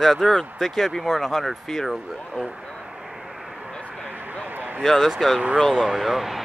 Yeah, they're they can't be more than hundred feet or. Oh, real low. yeah, this guy's real low. Yeah.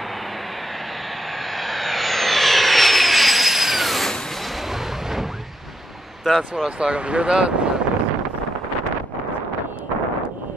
That's what I was talking about. Hear that?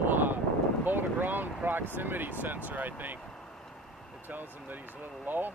Oh, uh, low to ground proximity sensor, I think. It tells him that he's a little low.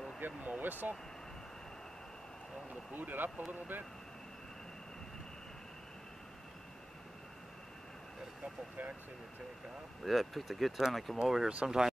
It'll give him a whistle. Tell him to boot it up a little bit. Got a couple packs in. Yeah, I picked a good time to come over here. Sometimes.